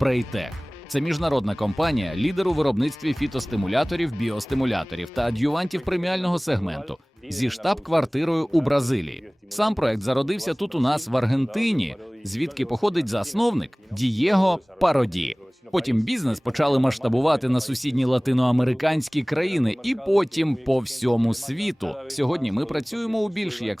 Spraytech. Це міжнародна компанія, лідер у виробництві фітостимуляторів, біостимуляторів та ад'ювантів преміального сегменту зі штаб-квартирою у Бразилії. Сам проект зародився тут у нас в Аргентині, звідки походить засновник Дієго Пароді. Потім бізнес почали масштабувати на сусідні латиноамериканські країни і потім по всьому світу. Сьогодні ми працюємо у більш як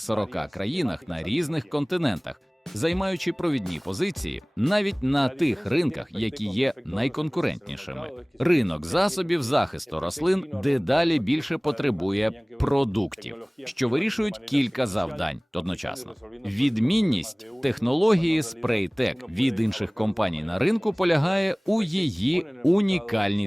40 країнах на різних континентах, займаючи провідні позиції навіть на тих ринках, які є найконкурентнішими. Ринок засобів захисту рослин дедалі більше потребує продуктів, що вирішують кілька завдань одночасно. Відмінність технології Spraytech від інших компаній на ринку полягає у її унікальній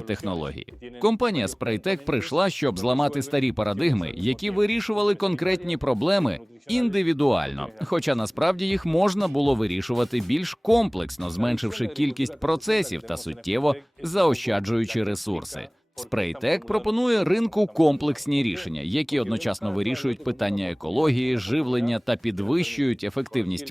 технології. Компанія Spraytech прийшла, щоб зламати старі парадигми, які вирішували конкретні проблеми індивідуально, хоча насправді їх можна було вирішувати більш комплексно, зменшивши кількість процесів та суттєво заощаджуючи ресурси. Spraytech пропонує ринку комплексні рішення, які одночасно вирішують питання екології, живлення та підвищують ефективність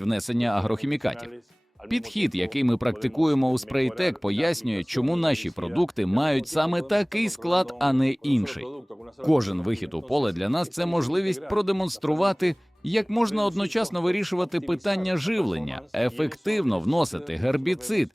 внесення агрохімікатів. Підхід, який ми практикуємо у Spraytech, пояснює, чому наші продукти мають саме такий склад, а не інший. Кожен вихід у поле для нас це можливість продемонструвати, як можна одночасно вирішувати питання живлення, ефективно вносити гербіцид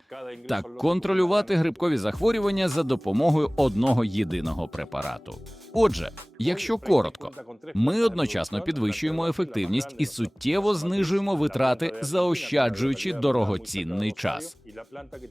та контролювати грибкові захворювання за допомогою одного єдиного препарату. Отже, якщо коротко, ми одночасно підвищуємо ефективність і суттєво знижуємо витрати, заощаджуючи дорогоцінний час.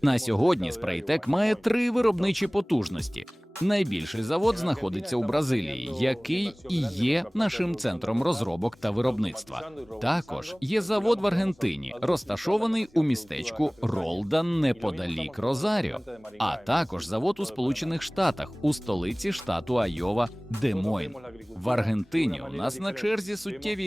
На сьогодні Spraytech має три виробничі потужності. Найбільший завод знаходиться у Бразилії, який і є нашим центром розробок та виробництва. Також є завод в Аргентині, розташований у містечку Ролдан неподалік Розаріо, а також завод у Сполучених Штатах у столиці штату Айова Демойн. В Аргентині у нас на черзі суттєві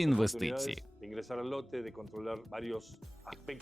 інвестиції.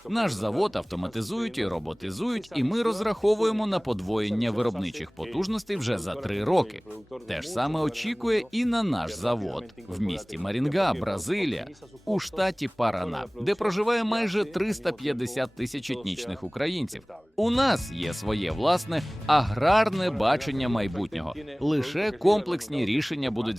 Наш завод автоматизують і роботизують, і ми розраховуємо на подвоєння виробничих потужностей вже за три роки. Те ж саме очікує і на наш завод в місті Марінга, Бразилія, у штаті Парана, де проживає майже 350 тисяч етнічних українців. У нас є своє власне аграрне бачення майбутнього. Лише комплексні рішення будуть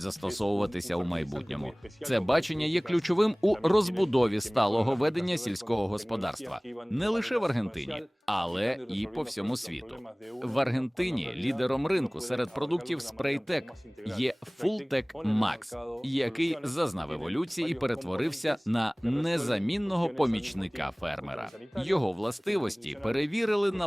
застосовуватися у майбутньому. Це бачення є ключовим у розбудові сталого ведення сільського господарства не лише в Аргентині, але і по всьому світу. В Аргентині лідером ринку серед продуктів Spraytech є Fulltech Max, який зазнав еволюції і перетворився на незамінного помічника фермера. Його властивості перевірили на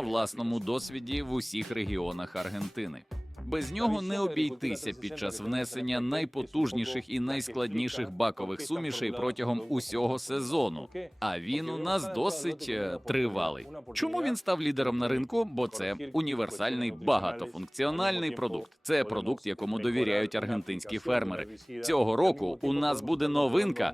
власному досвіді в усіх регіонах Аргентини. Без нього не обійтися під час внесення найпотужніших і найскладніших бакових сумішей протягом усього сезону. А він у нас досить е, тривалий. Чому він став лідером на ринку? Бо це універсальний багатофункціональний продукт. Це продукт, якому довіряють аргентинські фермери. Цього року у нас буде новинка,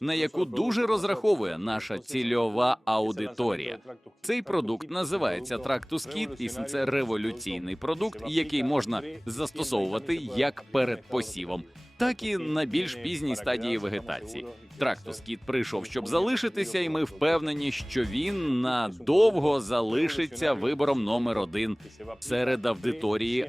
на яку дуже розраховує наша цільова аудиторія. Цей продукт називається Tractus Kit, і це революційний продукт, який можна застосовувати як перед посівом, так і на більш пізній стадії вегетації. Трактус Кіт прийшов, щоб залишитися, і ми впевнені, що він надовго залишиться вибором номер один серед аудиторії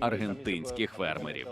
аргентинських фермерів.